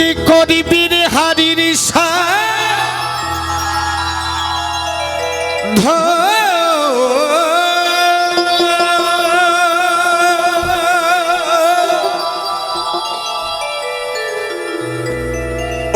কোটি করিবি রে হারির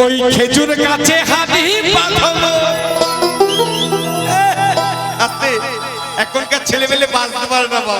ওই খেজুর গাছে হাতি বাঁধানো। এখনকার ছেলে মেলে বাঁচতে পারে না বাবা।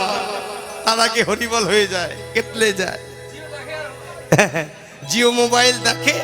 তার আগে হরিবল হয়ে যায় কেতলে যায়। জিও মোবাইল দেখে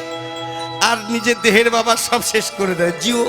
আর নিজের দেহের বাবা সব শেষ করে দেয়, জিও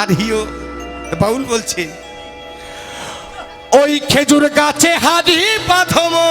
আর হিও। বাউল বলছে, ওই খেজুর গাছে হাজি বাঁধমো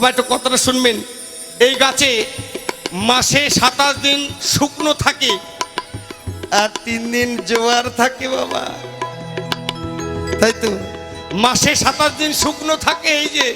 বাবা, একটু কথাটা শুনবেন। এই গাছে মাসে সাতাশ দিন শুকনো থাকে। আর তিন দিন জোয়ার থাকে বাবা। তাই তো? মাসে সাতাশ দিন শুকনো থাকে এই যে।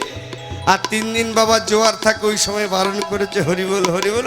আর তিন দিন বাবা জোয়ার থাকে, ওই সময় বারণ করেছে, হরিবল হরিবল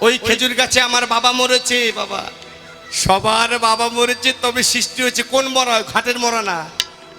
ওই খেজুর গাছে আমার বাবা মরেছে, বাবা। সবার বাবা মরেছে, তবে সৃষ্টি হয়েছে। কোন মরা? ঘাটের মরা না।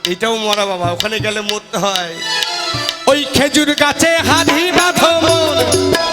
এটাও মরা বাবা, ওখানে গেলে মরতে হয়। ওই খেজুর গাছে হাড়ি বাঁধো মন।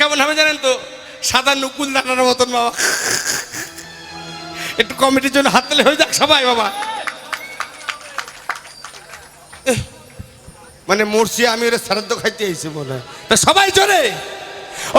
কেমন হবে জানেন তো? সাদা নুকুল দানার মতন বাবা। একটু কমিটির জন্য হাত তালে হয়ে যাক সবাই বাবা। মানে মরছি আমি ওরা শ্রাদ্ধ খাইতে এসে তা সবাই জোরে।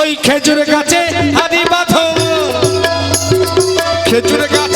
ওই খেজুর গাছে আদি গাছে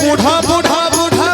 বুড়া বুড়া বুড়া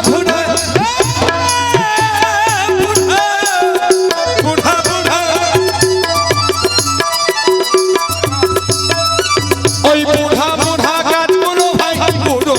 ওই বুড়া বুড়া গাছগুলো ভাই, বুড়ো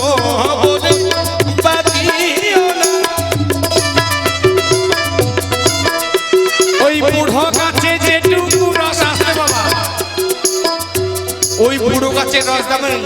বলে বাদিও না ওই বুড়ো গাছে যেটুকু বাবা। ওই বুড়ো গাছের রস দামেন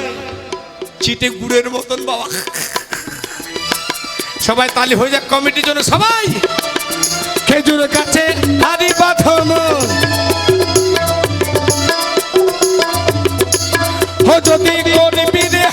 চিটে গুড়ের মতন বাবা। সবাই তালি হয়ে যাক কমিটির জন্য, সবাই। খেজুর হারি বাঁধন ও যদি করবি রে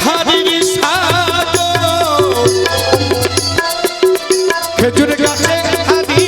খেজুর গাছে হারি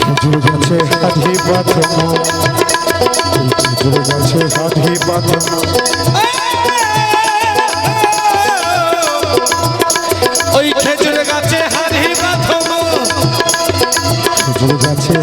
খেজুর গাছে বাঁধানো খেজুর গাছে বাঁধানো খেজুর গাছে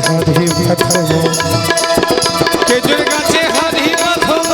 খেজুর হারি বাঁধন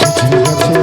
খেজুর গাছে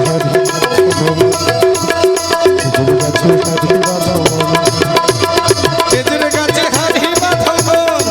খেজুর হারি বাঁধন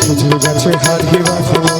খেজুর গাছে খেজুর বাঁধানো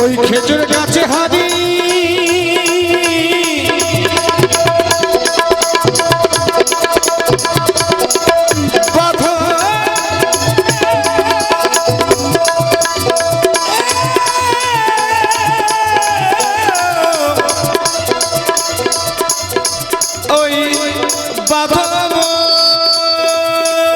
ওই খেজুর গাছে হারি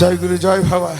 জয় গুরু জয় বাবা